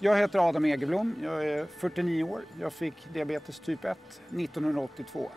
Jag heter Adam Egerblom, jag är 49 år. Jag fick diabetes typ 1 1982.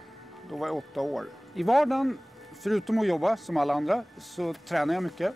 Då var jag 8 år. I vardagen, förutom att jobba som alla andra, så tränar jag mycket.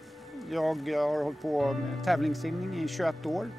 Jag har hållit på med tävlingssimning i 21 år.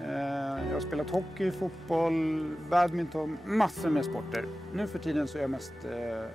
Eh, jag har spelat hockey, fotboll, badminton, massor med sporter. Nu för tiden så är jag mest eh,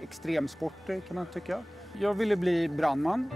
extremsporter kan man tycka. Jag ville bli brandman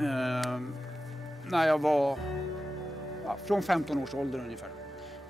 eh, när jag var ja, från 15 års ålder ungefär.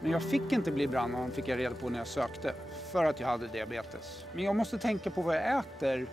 Men jag fick inte bli brandman fick jag reda på när jag sökte för att jag hade diabetes. Men jag måste tänka på vad jag äter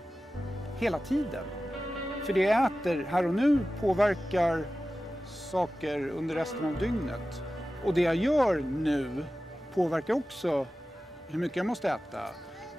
hela tiden. För det jag äter här och nu påverkar saker under resten av dygnet. Och det jag gör nu påverkar också hur mycket jag måste äta.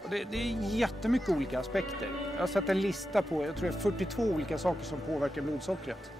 Och det, det är jättemycket olika aspekter. Jag har sett en lista på, jag tror det är 42 olika saker som påverkar blodsockret.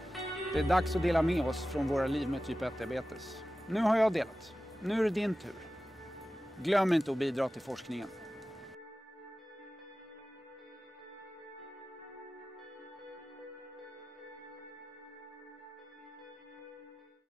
Det är dags att dela med oss från våra liv med typ 1-diabetes. Nu har jag delat. Nu är det din tur. Glöm inte att bidra till forskningen.